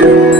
you.